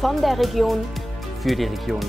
Von der Region. Für die Region.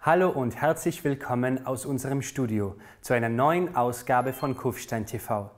Hallo und herzlich willkommen aus unserem Studio zu einer neuen Ausgabe von Kufstein TV.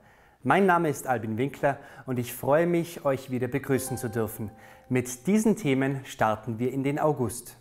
Mein Name ist Albin Winkler und ich freue mich, euch wieder begrüßen zu dürfen. Mit diesen Themen starten wir in den August.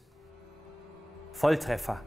Volltreffer.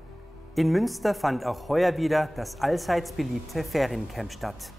In Münster fand auch heuer wieder das allseits beliebte Feriencamp statt.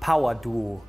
Power Duo.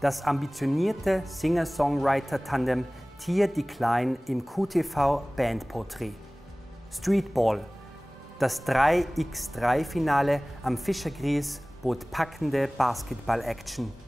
Das ambitionierte Singer-Songwriter-Tandem Tier Decline im QTV Bandporträt. Streetball das 3x3-Finale am Fischergries bot packende Basketball-Action.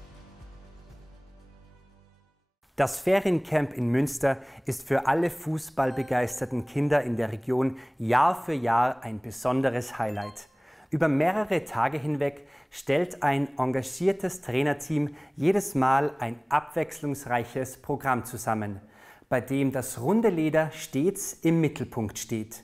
Das Feriencamp in Münster ist für alle fußballbegeisterten Kinder in der Region Jahr für Jahr ein besonderes Highlight. Über mehrere Tage hinweg stellt ein engagiertes Trainerteam jedes Mal ein abwechslungsreiches Programm zusammen, bei dem das runde Leder stets im Mittelpunkt steht.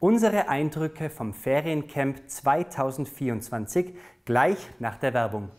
Unsere Eindrücke vom Feriencamp 2024 gleich nach der Werbung.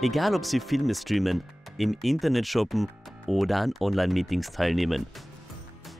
Egal ob Sie Filme streamen, im Internet shoppen oder an Online-Meetings teilnehmen.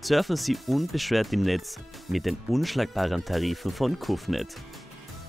Surfen Sie unbeschwert im Netz mit den unschlagbaren Tarifen von Kufnet.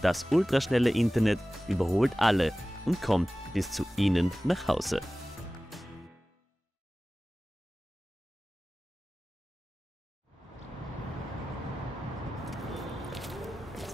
Das ultraschnelle Internet überholt alle und kommt bis zu Ihnen nach Hause.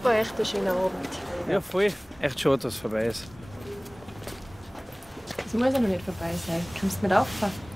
war echt ein schöner Abend. Ja, voll. Echt schade, dass es vorbei ist. Es muss ja noch nicht vorbei sein. Kannst du mit auffahren?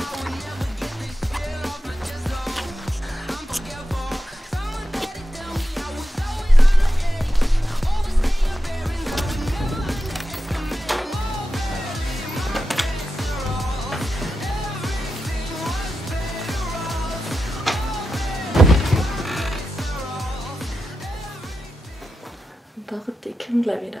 Dorothee kommt gleich wieder.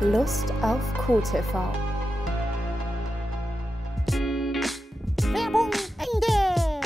Lust auf QTV. Werbung Ende!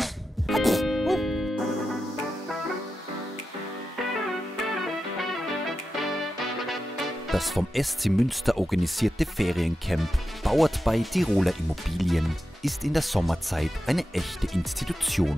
Das vom SC Münster organisierte Feriencamp, Bauert bei Tiroler Immobilien, ist in der Sommerzeit eine echte Institution.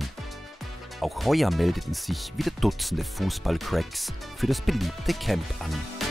Auch heuer meldeten sich wieder Dutzende Fußballcracks für das beliebte Camp an.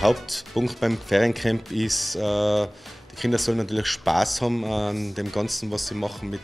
Hauptpunkt beim Feriencamp ist, äh, die Kinder sollen natürlich Spaß haben an dem Ganzen, was sie machen mit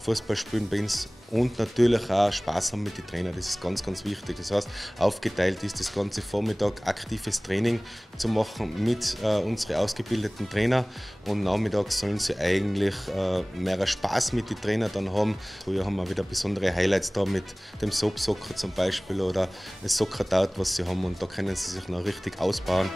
äh, Fußballspielen bei uns und natürlich auch Spaß haben mit den Trainern. Das ist ganz, ganz wichtig. Das heißt, aufgeteilt ist das ganze Vormittag aktives Training zu machen mit äh, unseren ausgebildeten Trainern und nachmittags sollen sie eigentlich äh, mehr Spaß mit den Trainern dann haben. Früher haben wir wieder besondere Highlights da mit dem Soap Soccer zum Beispiel oder das Soccer Dart, was sie haben und da können sie sich noch richtig ausbauen.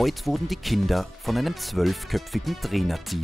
Betreut wurden die Kinder von einem zwölfköpfigen Trainerteam.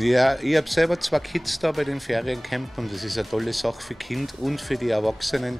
Ja, ich habe selber zwei Kids da bei den Feriencamp und das ist eine tolle Sache für Kind und für die Erwachsenen.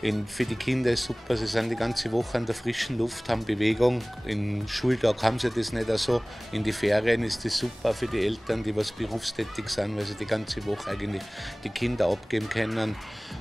In, für die Kinder ist super, sie sind die ganze Woche an der frischen Luft, haben Bewegung. Im Schultag haben sie das nicht so. In die Ferien ist das super für die Eltern, die was berufstätig sind, weil sie die ganze Woche eigentlich die Kinder abgeben können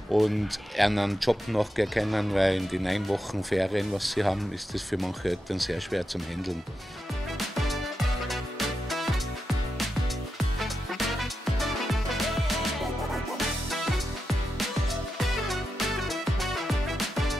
und einen Job nachgehen können, weil in den neun Wochen Ferien, was sie haben, ist das für manche Eltern sehr schwer zum Handeln.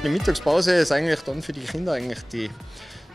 Die Mittagspause ist eigentlich dann für die Kinder eigentlich die,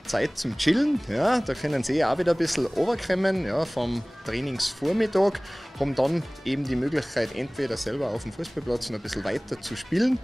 Zeit zum Chillen. Ja, da können sie auch wieder ein bisschen runterkommen ja, vom Trainingsvormittag, haben dann eben die Möglichkeit, entweder selber auf dem Fußballplatz noch ein bisschen weiter zu spielen.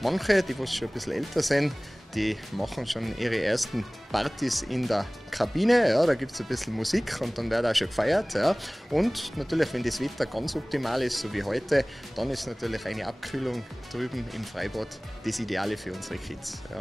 Manche, die was schon ein bisschen älter sind, die machen schon ihre ersten Partys in der Kabine. Ja, da gibt es ein bisschen Musik und dann wird auch schon gefeiert. Ja. Und natürlich, wenn das Wetter ganz optimal ist, so wie heute, dann ist natürlich eine Abkühlung drüben im Freibad das Ideale für unsere Kids. Ja.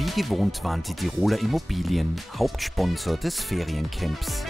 Wie gewohnt waren die Tiroler Immobilien Hauptsponsor des Feriencamps.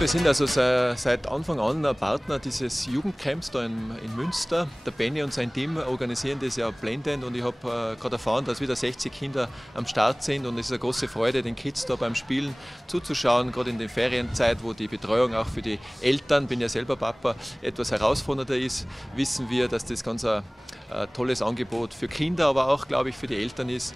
Wir sind also seit Anfang an ein Partner dieses Jugendcamps da in, Münster. Der Benny und sein Team organisieren das ja blendend und ich habe äh, gerade erfahren, dass wieder 60 Kinder am Start sind und es ist eine große Freude, den Kids da beim Spielen zuzuschauen, gerade in der Ferienzeit, wo die Betreuung auch für die Eltern, bin ja selber Papa, etwas herausfordernder ist, wissen wir, dass das ganz ein, ein tolles Angebot für Kinder, aber auch, glaube ich, für die Eltern ist.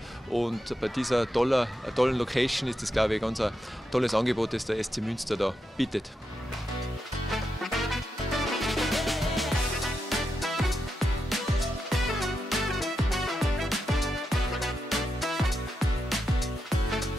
Und bei dieser toller, tollen Location ist das, glaube ich, ganz ein tolles Angebot, das der SC Münster da bietet. Ich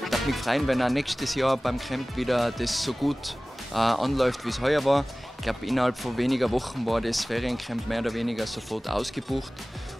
darf mich freuen, wenn auch nächstes Jahr beim Camp wieder das so gut äh, anläuft, wie es heuer war. Ich glaube, innerhalb von weniger Wochen war das Feriencamp mehr oder weniger sofort ausgebucht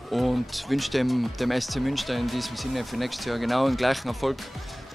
und wünsche dem, dem SC Münster in diesem Sinne für nächstes Jahr genau den gleichen Erfolg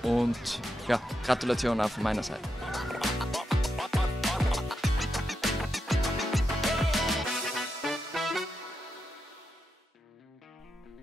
und ja, Gratulation auch von meiner Seite.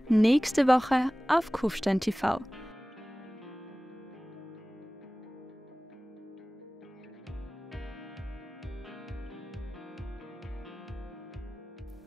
Nächste Woche auf Kufstein TV.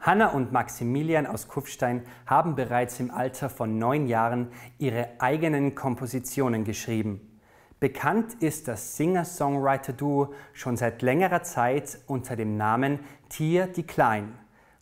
Hanna und Maximilian aus Kufstein haben bereits im Alter von neun Jahren ihre eigenen Kompositionen geschrieben. Bekannt ist das Singer-Songwriter-Duo schon seit längerer Zeit unter dem Namen Tier die Klein.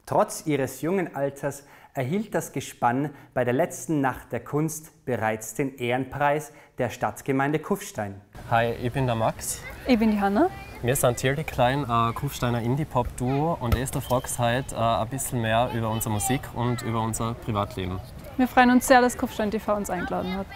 Trotz ihres jungen Alters erhielt das Gespann bei der letzten Nacht der Kunst bereits den Ehrenpreis der Stadtgemeinde Kufstein. Hi, ich bin der Max. Ich bin die Hanna. Wir sind Tier die Klein, ein Kufsteiner Indie-Pop-Duo und Esther fragt heute äh, ein bisschen mehr über unsere Musik und über unser Privatleben. Wir freuen uns sehr, dass Kufstein TV uns eingeladen hat.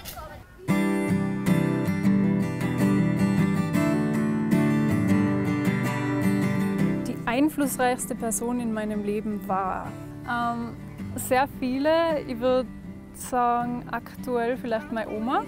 Die einflussreichste Person in meinem Leben war ähm, sehr viele. Ich würde sagen, aktuell vielleicht meine Oma.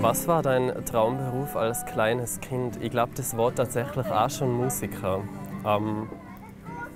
Was war dein Traumberuf als kleines Kind? Ich glaube, das war tatsächlich auch schon Musiker. Ähm,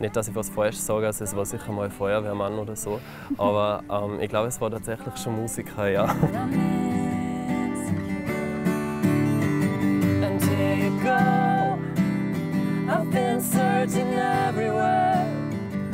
nicht, dass ich was falsch sage, also es war sicher mal Feuerwehrmann oder so, aber ähm, ich glaube, es war tatsächlich schon Musiker, ja.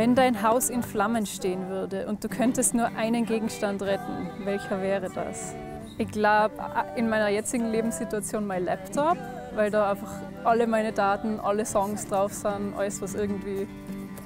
Wenn dein Haus in Flammen stehen würde und du könntest nur einen Gegenstand retten, welcher wäre das? Ich glaube, in meiner jetzigen Lebenssituation mein Laptop, weil da einfach alle meine Daten, alle Songs drauf sind, alles, was irgendwie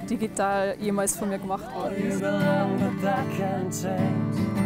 digital jemals von mir gemacht worden ist.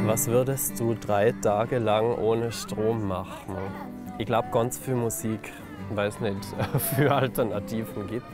Was würdest du drei Tage lang ohne Strom machen? Ich glaube, ganz viel Musik, weil es nicht für Alternativen gibt.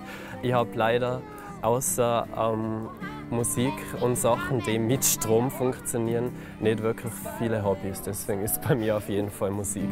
Ich habe leider außer ähm, Musik und Sachen, die mit Strom funktionieren, nicht wirklich viele Hobbys. Deswegen ist bei mir auf jeden Fall Musik.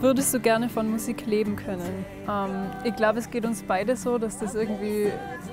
Würdest du gerne von Musik leben können? Ähm, ich glaube, es geht uns beide so, dass das irgendwie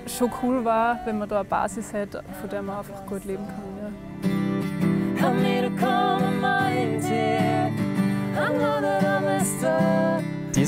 schon cool war, wenn man da eine Basis hat, von der man einfach gut leben kann.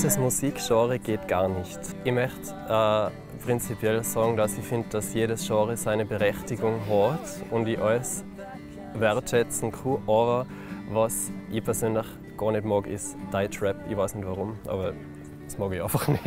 Dieses Musikgenre geht gar nicht. Ich möchte äh, prinzipiell sagen, dass ich finde, dass jedes Genre seine Berechtigung hat und ich alles wertschätzen kann. Aber was ich persönlich gar nicht mag, ist Deutsch Rap. Ich weiß nicht warum, aber das mag ich einfach nicht.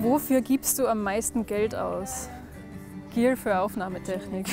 Wofür gibst du am meisten Geld aus? Gear für Aufnahmetechnik.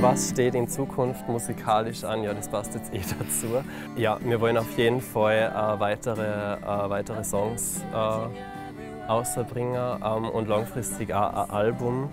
Was steht in Zukunft musikalisch an? Ja, das passt jetzt eh dazu. Ja, wir wollen auf jeden Fall äh, weitere, äh, weitere Songs äh, außerbringen ähm, und langfristig auch ein Album.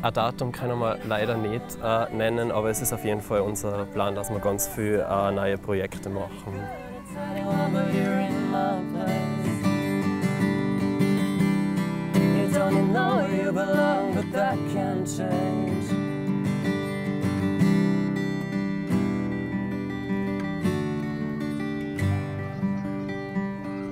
Ein Datum können wir leider nicht äh, nennen, aber es ist auf jeden Fall unser Plan, dass wir ganz viele äh, neue Projekte machen.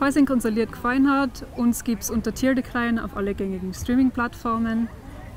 Falls Ihnen unser Lied gefallen hat, uns gibt es unter Tierdekreien auf alle gängigen Streaming-Plattformen.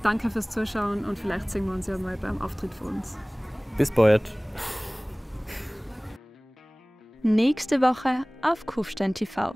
Danke fürs Zuschauen und vielleicht sehen wir uns ja mal beim Auftritt von uns. Bis bald. Nächste Woche auf Kufstein TV.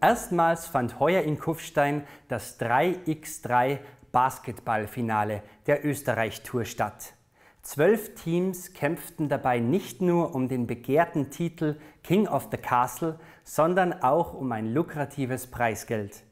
Erstmals fand heuer in Kufstein das 3x3 Basketballfinale der Österreich-Tour statt. Zwölf Teams kämpften dabei nicht nur um den begehrten Titel King of the Castle, sondern auch um ein lukratives Preisgeld.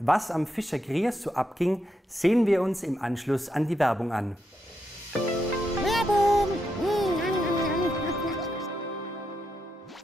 Was am Fischer Griers so abging, sehen wir uns im Anschluss an die Werbung an. Werbung!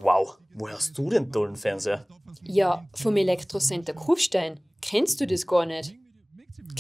Wow, wo hast du den tollen Fernseher? Ja, vom Elektrocenter Kufstein. Kennst du das gar nicht?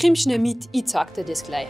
Komm schnell mit, ich zeig dir das gleich.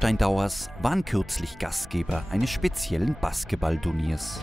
Die Kufsteindauers waren kürzlich Gastgeber eines speziellen Basketballturniers.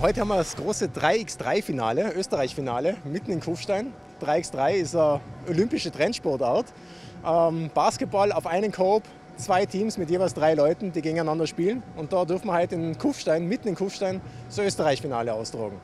Heute haben wir das große 3x3-Finale, Österreich-Finale, mitten in Kufstein. 3x3 ist eine olympische Trendsportart. Ähm, Basketball auf einen Korb, zwei Teams mit jeweils drei Leuten, die gegeneinander spielen. Und da dürfen wir heute in Kufstein, mitten in Kufstein, das Österreich-Finale austragen.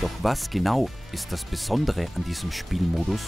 Doch was genau ist das Besondere an diesem Spielmodus?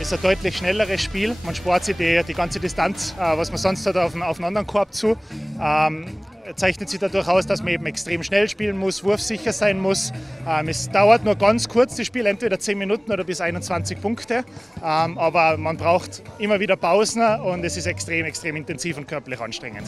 Es ist ein deutlich schnelleres Spiel. Man spart sich die, die ganze Distanz, äh, was man sonst hat, auf, einen- auf einen anderen Korb zu. Ähm, zeichnet sich dadurch aus, dass man eben extrem schnell spielen muss, wurfsicher sein muss. Ähm, es dauert nur ganz kurz das Spiel, entweder 10 Minuten oder bis 21 Punkte. Ähm, aber man braucht immer wieder Pausen und es ist extrem, extrem intensiv und körperlich anstrengend.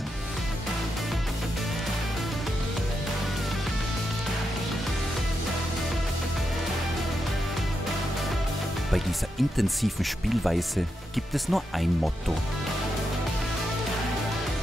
Bei dieser intensiven Spielweise gibt es nur ein Motto.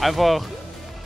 einfach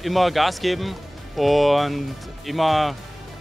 immer Gas geben und immer,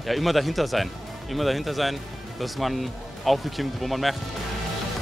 ja, immer dahinter sein. Immer dahinter sein, dass man aufbekommt, wo man möchte.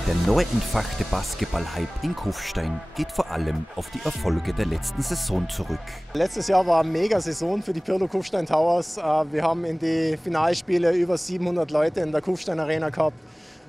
Der neu entfachte Basketball-Hype in Kufstein geht vor allem auf die Erfolge der letzten Saison zurück. Letztes Jahr war eine mega Saison für die Pirlo Kufstein Towers. Äh, Wir haben in die Finalspiele über 700 Leute in der Kufstein Arena gehabt.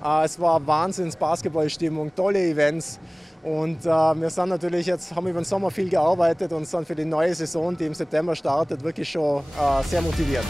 Äh, Es war Wahnsinns Basketballstimmung, tolle Events. Und äh, wir sind natürlich jetzt, haben über den Sommer viel gearbeitet und sind für die neue Saison, die im September startet, wirklich schon äh, sehr motiviert.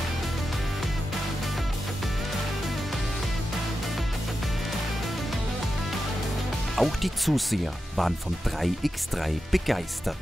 Auch die Zuseher waren vom 3x3 begeistert.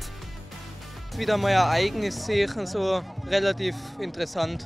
Wieder mal ein eigenes Sehen, so relativ interessant.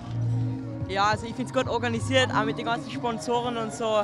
Ja, also ich finde es gut organisiert, auch mit den ganzen Sponsoren und so.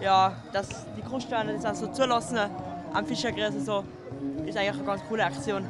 Ja, dass die Großsteine das auch so zulassen, am Fischergräs. Also ist eigentlich eine ganz coole Aktion.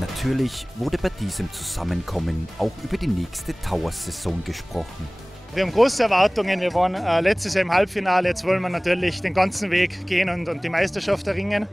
Natürlich wurde bei diesem Zusammenkommen auch über die nächste Towers-Saison gesprochen. Wir haben große Erwartungen. Wir waren äh, letztes Jahr im Halbfinale. Jetzt wollen wir natürlich den ganzen Weg gehen und, und die Meisterschaft erringen.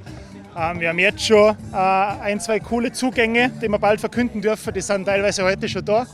Ähm, wir haben jetzt schon äh, ein, zwei coole Zugänge, die wir bald verkünden dürfen. Die sind teilweise heute schon da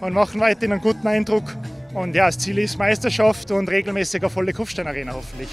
und machen weiterhin einen guten Eindruck. Und ja, das Ziel ist Meisterschaft und regelmäßig eine volle Kufstein Arena hoffentlich.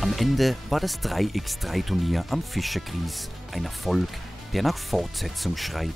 Am Ende war das 3x3-Turnier am Fischergries ein Erfolg, der nach Fortsetzung schreit.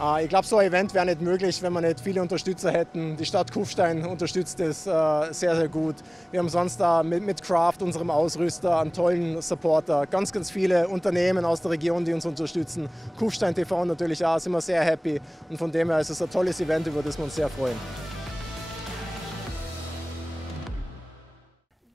Äh, ich glaube, so ein Event wäre nicht möglich, wenn wir nicht viele Unterstützer hätten. Die Stadt Kufstein unterstützt es äh, sehr, sehr gut. Wir haben sonst da mit, Craft, unserem Ausrüster, einen tollen Supporter. Ganz, ganz viele Unternehmen aus der Region, die uns unterstützen. Kufstein TV natürlich auch, sind wir sehr happy. Und von dem her ist es ein tolles Event, über das wir uns sehr freuen.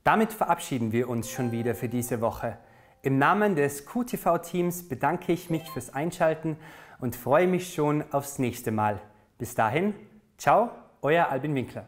Damit verabschieden wir uns schon wieder für diese Woche. Im Namen des QTV-Teams bedanke ich mich fürs Einschalten und freue mich schon aufs nächste Mal. Bis dahin, ciao, euer Albin Winkler.